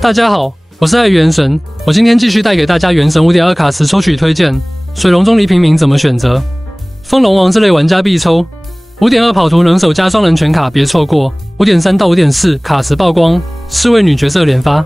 大家好，我是爱元神，我今天继续带给大家元神五点二卡池抽取推荐，水龙钟离平民怎么选择？风龙王这类玩家必抽，五点二跑图能手加双人全卡别错过，五点三到五点四卡池曝光，四位女角色连发。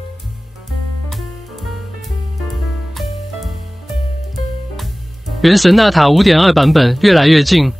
原神纳塔五点二版本越来越近，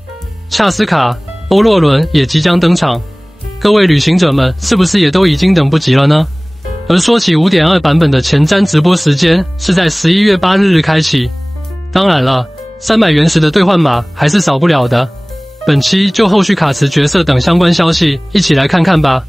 恰斯卡、欧洛伦也即将登场，各位旅行者们是不是也都已经等不及了呢？而说起五点二版本的前瞻直播时间是在十一月八日日开启，当然了，三百原石的兑换码还是少不了的。本期就后续卡池角色等相关消息一起来看看吧。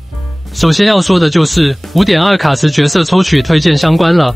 首先要说的就是五点二卡池角色抽取推荐相关了，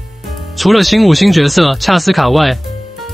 除了新五星角色恰斯卡外，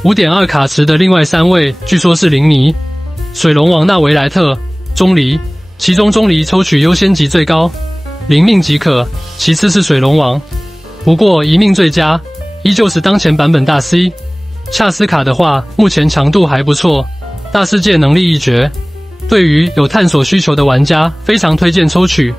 五点二卡池的另外三位，据说是林尼、水龙王纳维莱特、钟离，其中钟离抽取优先级最高，零命即可，其次是水龙王。不过一命最佳，依旧是当前版本大 C。恰斯卡的话，目前强度还不错，大世界能力一绝，对于有探索需求的玩家非常推荐抽取。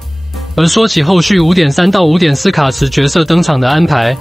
而说起后续五点三到五点四卡池角色登场的安排，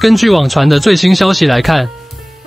根据网传的最新消息来看。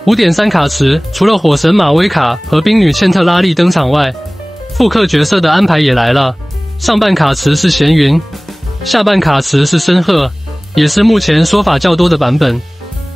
五点三卡池除了火神马威卡和冰女茜特拉利登场外，复刻角色的安排也来了。上半卡池是闲云，下半卡池是申鹤，也是目前说法较多的版本。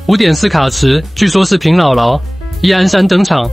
五点四卡池据说是平姥姥伊安山登场，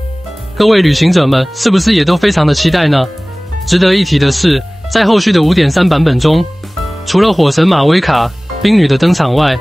各位旅行者们是不是也都非常的期待呢？值得一提的是，在后续的五点三版本中，除了火神马威卡、冰女的登场外，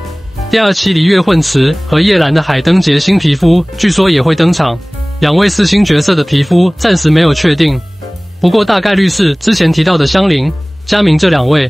第二期璃月混池和叶兰的海灯节新皮肤据说也会登场，两位四星角色的皮肤暂时没有确定，不过大概率是之前提到的香菱、佳明这两位。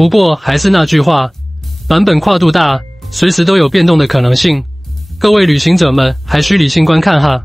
不过还是那句话，版本跨度大，随时都有变动的可能性，各位旅行者们还需理性观看哈。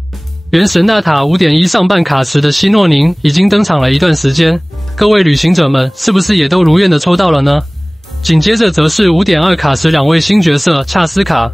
原神纳塔五点一上半卡池的希诺宁已经登场了一段时间，各位旅行者们是不是也都如愿的抽到了呢？紧接着则是五点二卡池两位新角色恰斯卡、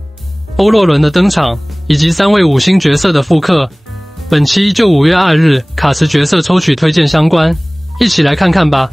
欧洛伦的登场，以及三位五星角色的复刻。本期就五月二日卡池角色抽取推荐相关，一起来看看吧。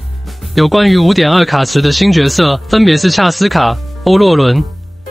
有关于五点二卡池的新角色，分别是恰斯卡、欧洛伦，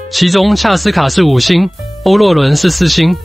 其中恰斯卡是五星，欧洛伦是四星。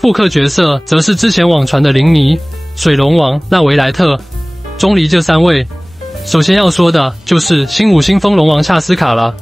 复刻角色则是之前网传的林尼、水龙王、纳维莱特、钟离这三位。首先要说的就是新五星风龙王恰斯卡了。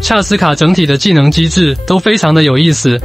恰斯卡整体的技能机制都非常的有意思，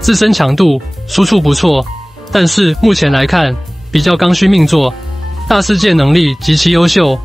自身强度、输出不错，但是目前来看比较刚需命座，大世界能力极其优秀。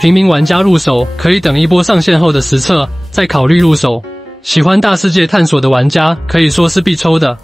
平民玩家入手可以等一波上线后的实测再考虑入手。喜欢大世界探索的玩家可以说是必抽的，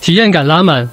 体验感拉满。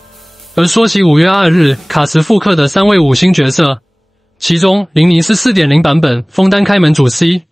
而说起五月二日卡池复刻的三位五星角色。其中，林尼是四点零版本封单开门主 C，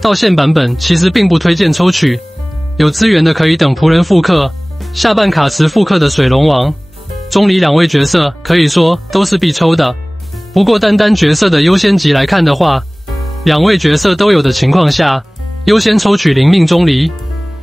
到线版本其实并不推荐抽取，有资源的可以等仆人复刻。下半卡池复刻的水龙王、钟离两位角色可以说都是必抽的。不过单单角色的优先级来看的话，两位角色都有的情况下，优先抽取灵命钟离，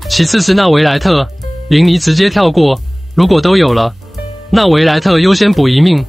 其次是纳维莱特、林尼直接跳过。如果都有了，纳维莱特优先补一命。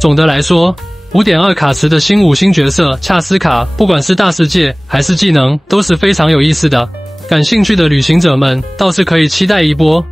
总的来说。五点二卡池的新五星角色恰斯卡，不管是大世界还是技能，都是非常有意思的。感兴趣的旅行者们倒是可以期待一波。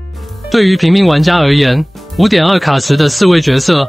对于平民玩家而言，五点二卡池的四位角色，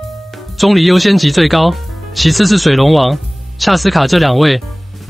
钟离优先级最高，其次是水龙王、恰斯卡这两位。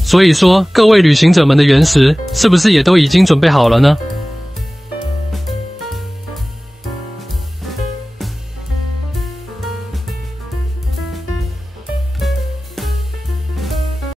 所以说，各位旅行者们的原石是不是也都已经准备好了呢？